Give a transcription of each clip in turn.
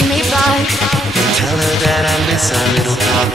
pushing me back. Tell her that I miss her little cup.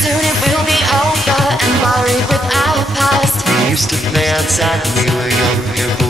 Soon it will be over and buried with our past. We used to play outside when we were young.